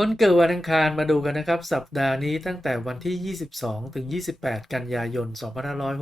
คนเกิดวันอังคารมาดูกันนะครับ สัปดาห์นี้ตั้งแต่วันที่ 22 ถึง 28 กันยายน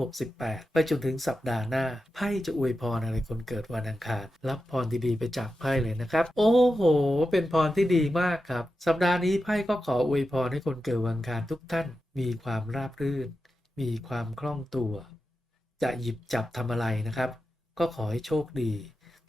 2568 ไปจนถึงสัปดาห์หน้า ไพ่จะอวยพรอะไรคนเกิดวันอังคาร รับพรดีๆไปจากไพ่เลยนะครับ โอ้โห เป็นพรที่ดีมากครับ สัปดาห์นี้ไพ่ก็ขออวยพรให้คนเกิดวันอังคารทุกท่าน มีความราบรื่น มีความคล่องตัว จะหยิบจับทำอะไรนะครับ ก็ขอให้โชคดี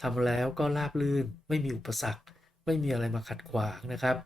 ทำแล้วก็ราบรื่น ไม่มีอุปสรรค ไม่มีอะไรมาขัดขวางนะครับ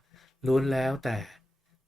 ล้วนแล้วแต่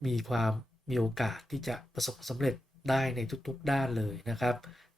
มีความมีโอกาสที่จะประสบความสำเร็จได้ในทุกๆด้านเลยนะครับ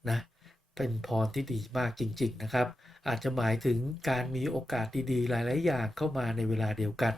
นะเป็นพรที่ดีมากจริง ๆนะครับ อาจจะหมายถึงการมีโอกาสดีๆ หลายๆอย่างเข้ามาในเวลาเดียวกัน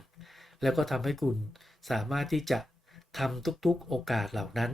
แล้วก็ทำให้คุณสามารถที่จะทำทุกๆ โอกาสเหล่านั้น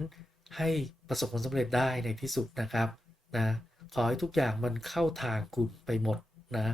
ให้ประสบความสำเร็จได้ในที่สุดนะครับนะขอให้ทุกอย่างมันเข้าทางคุณไปหมดนะ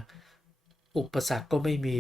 อุปสรรคก็ไม่มี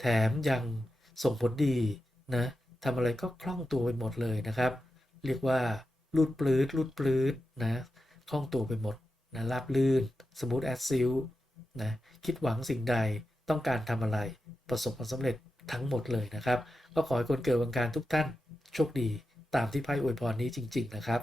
แถมยังส่งผลดี นะทำอะไรก็คล่องตัวไปหมดเลยนะครับ เรียกว่าลูดปลื้ดลูดปลื้ดนะคล่องตัวไปหมดนะราบลื่นสมูทแอดซิลนะคิดหวังสิ่งใดต้องการทำอะไรประสบความสำเร็จทั้งหมดเลยนะครับ ก็ขอให้คนเกิดวันอังการทุกท่านโชคดีตามที่ไพ่อวยพรนี้จริง ๆ นะครับ